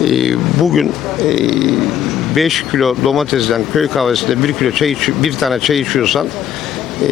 Ee, Bugün 5 kilo domatesden köy kahvesinde 1 kilo çay içi- bir tane çay içiyorsan e,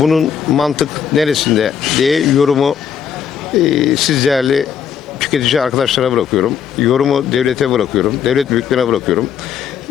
bunun mantık neresinde diye yorumu e, siz değerli tüketici arkadaşlara bırakıyorum. Yorumu devlete bırakıyorum. Devlet büyüklerine bırakıyorum.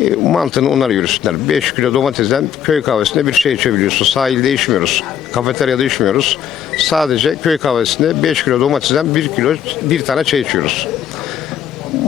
E, mantığını onlar yürüsünler. 5 kilo domatesden köy kahvesinde bir şey içebiliyorsun. Sahilde içmiyoruz. Kafeteryada içmiyoruz. Sadece köy kahvesinde 5 kilo domatesden 1 kilo bir tane çay içiyoruz.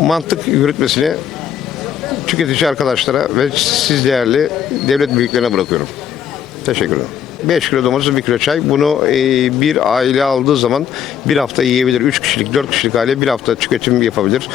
Mantık yürütmesini tüketici arkadaşlara ve siz değerli devlet büyüklerine bırakıyorum. Teşekkür ederim. 5 kilo domates, 1 kilo çay. Bunu e, bir aile aldığı zaman bir hafta yiyebilir. 3 kişilik, 4 kişilik aile bir hafta tüketim yapabilir.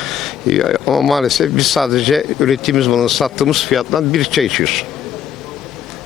E, ama maalesef biz sadece ürettiğimiz malını sattığımız fiyattan bir çay içiyoruz.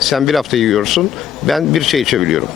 Sen bir hafta yiyorsun, ben bir çay içebiliyorum.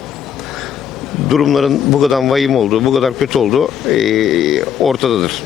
Durumların bu kadar vahim olduğu, bu kadar kötü olduğu e, ortadadır.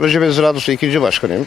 Recep Ezra Dostu ikinci başkanıyım.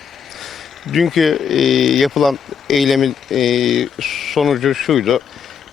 Dünkü e, yapılan eylemin e, sonucu şuydu.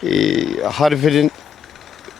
E, harifenin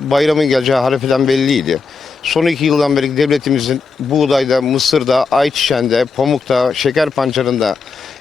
bayramın geleceği harifeden belliydi. Son iki yıldan beri devletimizin buğdayda, mısırda, ayçiçeğinde, pamukta, şeker pancarında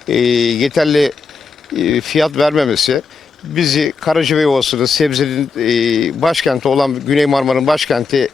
e, yeterli e, fiyat vermemesi bizi Karacabey Ovası'nın sebzenin e, başkenti olan Güney Marmara'nın başkenti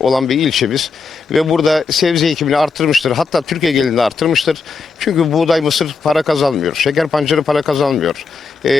olan bir ilçemiz ve burada sebze ekimini arttırmıştır. Hatta Türkiye genelinde arttırmıştır. Çünkü buğday mısır para kazanmıyor. Şeker pancarı para kazanmıyor. E,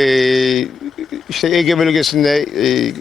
işte Ege bölgesinde e,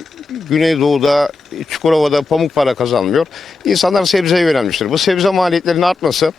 Güneydoğu'da, Çukurova'da pamuk para kazanmıyor. İnsanlar sebzeye yönelmiştir. Bu sebze maliyetlerinin artması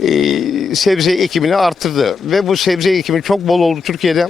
e, sebze ekimini arttırdı ve bu sebze ekimi çok bol oldu Türkiye'de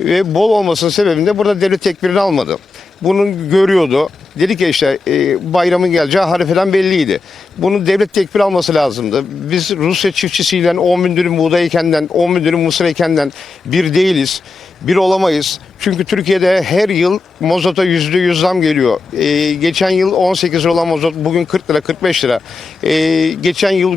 ve bol olmasının sebebinde burada devlet tekbirini almadı. Bunu görüyordu. Dedi ki işte e, bayramın geleceği harifeden belliydi. Bunun devlet tekbir alması lazımdı. Biz Rusya çiftçisiyle 10 bin dönüm buğday ekenden, 10 bin dönüm mısır ekenden bir değiliz. Bir olamayız. Çünkü Türkiye'de her yıl mozota %100 zam geliyor. E, geçen yıl 18 lira olan mozot bugün 40 lira 45 lira. E, geçen yıl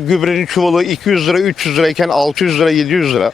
gübrenin çuvalı 200 lira 300 lirayken 600 lira 700 lira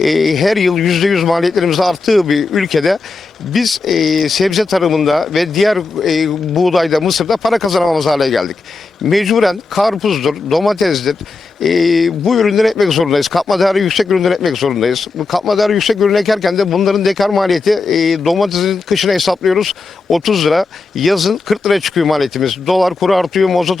e, her yıl %100 maliyetlerimiz arttığı bir ülkede biz e, sebze tarımında ve diğer e, buğdayda, mısırda para kazanamamız hale geldik. Mecburen karpuzdur, domatesdir. e, bu ürünleri ekmek zorundayız. Katma değeri yüksek ürünler ekmek zorundayız. Bu katma değeri yüksek ürün ekerken de bunların dekar maliyeti e, domatesin kışına hesaplıyoruz 30 lira. Yazın 40 lira çıkıyor maliyetimiz. Dolar kuru artıyor, mozot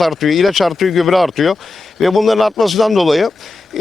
artıyor, ilaç artıyor, gübre artıyor. Ve bunların artmasından dolayı e,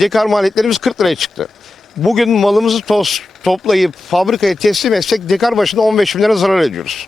dekar maliyetlerimiz 40 liraya çıktı. Bugün malımızı toz, toplayıp fabrikaya teslim etsek dekar başına 15 bin lira zarar ediyoruz.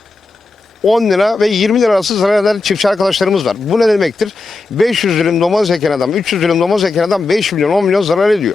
10 lira ve 20 lira arası zarar eden çiftçi arkadaşlarımız var. Bu ne demektir? 500 dönüm domates eken adam, 300 dönüm domates eken adam 5 milyon, 10 milyon zarar ediyor.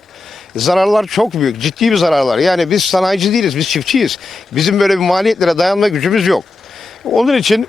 Zararlar çok büyük, ciddi bir zararlar. Yani biz sanayici değiliz, biz çiftçiyiz. Bizim böyle bir maliyetlere dayanma gücümüz yok. Onun için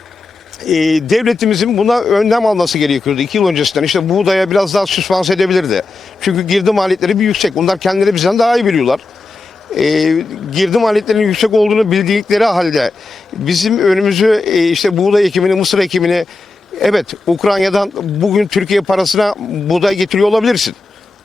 e, devletimizin buna önlem alması gerekiyordu. İki yıl öncesinden işte buğdaya biraz daha süspans edebilirdi. Çünkü girdi maliyetleri bir yüksek. Bunlar kendileri bizden daha iyi biliyorlar. E, girdi maliyetlerinin yüksek olduğunu bildikleri halde bizim önümüzü e, işte buğday ekimini, mısır ekimini evet Ukrayna'dan bugün Türkiye parasına buğday getiriyor olabilirsin.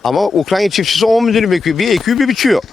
Ama Ukrayna çiftçisi 10 bin dönüm ekiyor. Bir ekiyor bir biçiyor.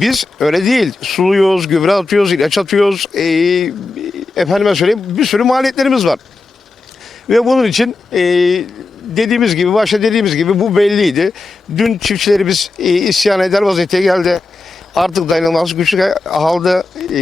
Biz öyle değil. Suluyoruz, gübre atıyoruz, ilaç atıyoruz. Ee, efendime söyleyeyim bir sürü maliyetlerimiz var. Ve bunun için e, dediğimiz gibi, başta dediğimiz gibi bu belliydi. Dün çiftçilerimiz e, isyan eder vaziyete geldi. Artık dayanılmaz güçlü halde e,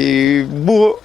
bu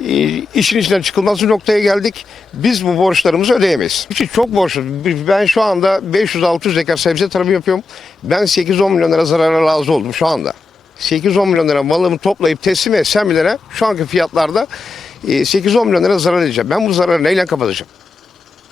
e, işin içinden çıkılmaz bir noktaya geldik. Biz bu borçlarımızı ödeyemeyiz. İşte çok borçlu. Ben şu anda 500-600 dekar sebze tarımı yapıyorum. Ben 8-10 milyon lira zarara razı oldum şu anda. 8-10 milyon lira malımı toplayıp teslim etsem bile şu anki fiyatlarda 8-10 milyon lira zarar edeceğim. Ben bu zararı neyle kapatacağım?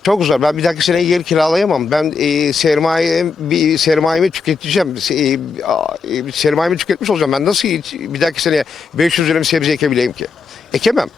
Çok zor. Ben bir dahaki sene yer kiralayamam. Ben e, sermaye bir sermayemi tüketeceğim. Se, e, e, sermayemi tüketmiş olacağım. Ben nasıl bir dahaki sene 500 lira sebze ekebileyim ki? Ekemem.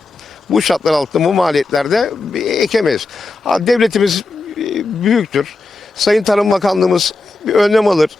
Bu şartlar altında bu maliyetlerde ekemeyiz. Ha, devletimiz e, büyüktür. Sayın Tarım Bakanlığımız bir önlem alır.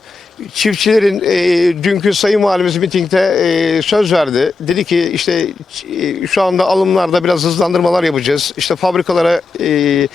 Çiftçilerin e, dünkü Sayın Valimiz mitingde e, söz verdi. Dedi ki işte e, şu anda alımlarda biraz hızlandırmalar yapacağız. İşte fabrikalara e,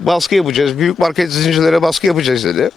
baskı yapacağız. Büyük market zincirlere baskı yapacağız dedi.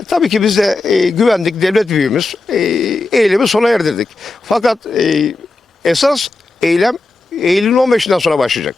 E, tabii ki biz de e, güvendik devlet büyüğümüz. E, eylemi sona erdirdik. Fakat e, esas eylem Eylül'ün 15'inden sonra başlayacak.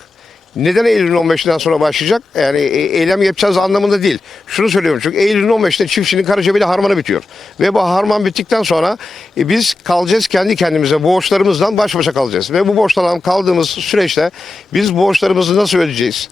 Neden Eylül'ün 15'inden sonra başlayacak? Yani e, eylem yapacağız anlamında değil. Şunu söylüyorum çünkü Eylül'ün 15'inde çiftçinin Karacabeyli harmanı bitiyor. Ve bu harman bittikten sonra e, biz kalacağız kendi kendimize borçlarımızdan baş başa kalacağız. Ve bu borçlardan kaldığımız süreçte biz borçlarımızı nasıl ödeyeceğiz?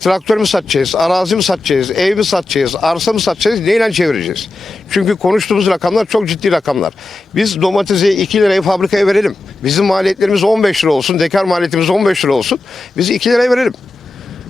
Traktör mü satacağız, arazi mi satacağız, ev mi satacağız, arsa mı satacağız, neyle çevireceğiz? Çünkü konuştuğumuz rakamlar çok ciddi rakamlar. Biz domatesi 2 liraya fabrikaya verelim. Bizim maliyetlerimiz 15 lira olsun, dekar maliyetimiz 15 lira olsun. Biz 2 liraya verelim.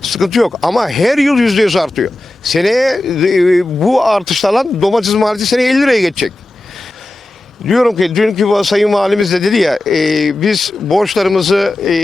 Sıkıntı yok ama her yıl yüzde yüz artıyor. Seneye e, bu artışlarla domates maliyeti seneye 50 liraya geçecek. Diyorum ki dünkü Sayın Valimiz de dedi ya e, biz borçlarımızı e,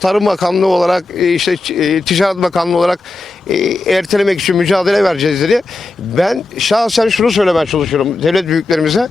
Tarım Bakanlığı olarak e, işte e, Ticaret Bakanlığı olarak e, ertelemek için mücadele vereceğiz dedi. Ben şahsen şunu söylemeye çalışıyorum devlet büyüklerimize.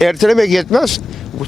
Ertelemek yetmez.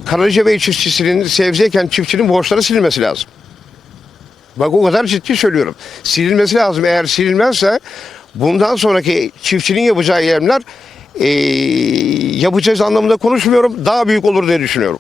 Karacabey çiftçisinin sebzeyken çiftçinin borçları silinmesi lazım. Bak o kadar ciddi söylüyorum. Silinmesi lazım. Eğer silinmezse bundan sonraki çiftçinin yapacağı eylemler e, yapacağız anlamında konuşmuyorum. Daha büyük olur diye düşünüyorum.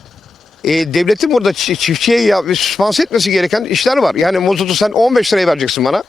E, devletin burada çi- çiftçiye ya, süspanse etmesi gereken işler var. Yani mozotu sen 15 liraya vereceksin bana.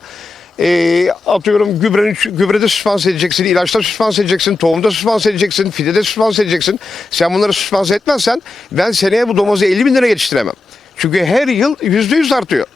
E, atıyorum gübrenin, gübrede süspanse edeceksin, ilaçta süspanse edeceksin, tohumda süspanse edeceksin, fidede süspanse edeceksin. Sen bunları süspanse etmezsen ben seneye bu domuzu 50 bin lira yetiştiremem. Çünkü her yıl %100 artıyor.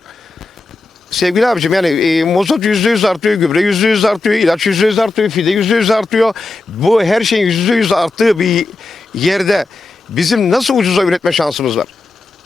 Sevgili abicim yani e, mozot yüzde yüz artıyor, gübre yüzde yüz artıyor, ilaç yüzde yüz artıyor, fide yüzde yüz artıyor. Bu her şeyin yüzde yüz arttığı bir yerde bizim nasıl ucuza üretme şansımız var?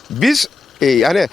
Biz e, yani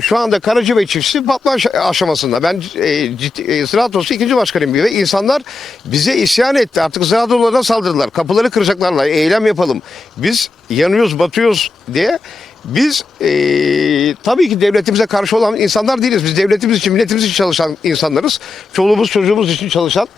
şu anda Karacabey çiftçisi batma aş- aşamasında. Ben e, ciddi, e, Ziraat Odası ikinci başkanıyım ve insanlar bize isyan etti. Artık Ziraat Odalarına saldırdılar. Kapıları kıracaklarla eylem yapalım. Biz yanıyoruz, batıyoruz diye biz e, tabii ki devletimize karşı olan insanlar değiliz. Biz devletimiz için, milletimiz için çalışan insanlarız. Çoluğumuz çocuğumuz için çalışan,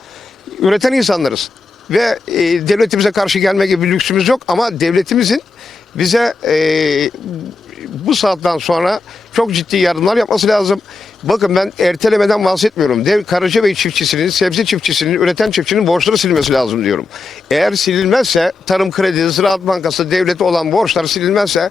üreten insanlarız. Ve e, devletimize karşı gelme gibi lüksümüz yok ama devletimizin bize e, bu saatten sonra çok ciddi yardımlar yapması lazım. Bakın ben ertelemeden bahsetmiyorum. Dev Karacabey çiftçisinin, sebze çiftçisinin, üreten çiftçinin borçları silinmesi lazım diyorum. Eğer silinmezse Tarım Kredi, Ziraat Bankası, devlete olan borçlar silinmezse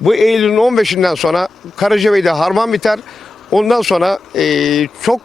bu Eylül'ün 15'inden sonra Karacabey'de harman biter. Ondan sonra e, çok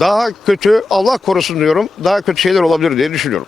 daha kötü Allah korusun diyorum. Daha kötü şeyler olabilir diye düşünüyorum.